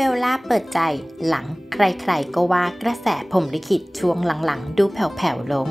เบลล่าเปิดใจหลังใครๆก็ว่ากระแสพรหมลิขิตช่วงหลังๆ ดูแผ่วๆลง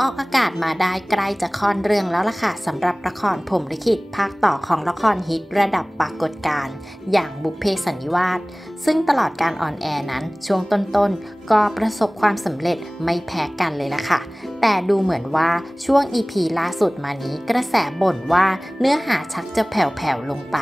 ออกอากาศมาได้ใกล้จะค่อนเรื่องแล้วล่ะค่ะสำหรับละครพรหมลิขิตภาคต่อของละครฮิตระดับปรากฏการณ์อย่างบุพเพสันนิวาสซึ่งตลอดการออนแอร์นั้น ช่วงต้นๆ ก็ประสบความสำเร็จไม่แพ้กันเลยล่ะค่ะ แต่ดูเหมือนว่าช่วง EP ล่าสุดมานี้กระแสบ่นว่าเนื้อหาชักจะแผ่วๆลงไป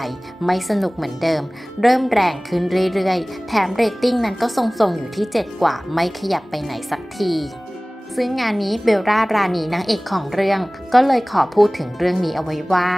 ไม่สนุกเหมือนเดิม เริ่มแรงขึ้นเรื่อยๆ แถมเรตติ้งนั้นก็ทรงๆอยู่ที่ 7 กว่าไม่ขยับไปไหนสักที ซึ่งงานนี้เบลล่าราณีนางเอกของเรื่อง ก็เลยขอพูดถึงเรื่องนี้เอาไว้ว่า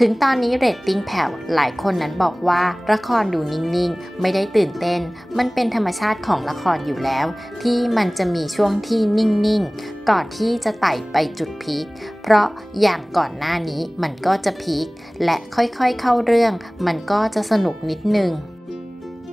ถึงตอนนี้เรตติ้งแผ่วหลายคนนั้นบอกว่าละครดูนิ่งๆ ไม่ได้ตื่นเต้น มันเป็นธรรมชาติของละครอยู่แล้ว ที่มันจะมีช่วงที่นิ่งๆ ก่อนที่จะไต่ไปจุดพีคเพราะอย่างก่อนหน้านี้มันก็จะพีคและค่อยๆเข้าเรื่อง มันก็จะสนุกนิดนึง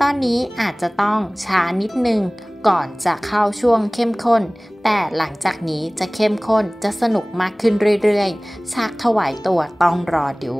ตอนนี้อาจจะต้องช้านิดนึง ก่อนจะเข้าช่วงเข้มข้น แต่หลังจากนี้จะเข้มข้นจะสนุกมากขึ้นเรื่อยๆ ฉากถวายตัวต้องรอดู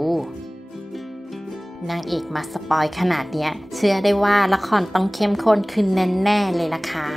นางเอกมาสปอยขนาดเนี้ย เชื่อได้ว่าละครต้องเข้มข้นขึ้นแน่ๆเลยล่ะค่ะ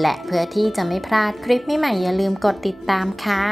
และเพื่อที่จะไม่พลาดคลิปใหม่ๆอย่าลืมกดติดตามค่ะ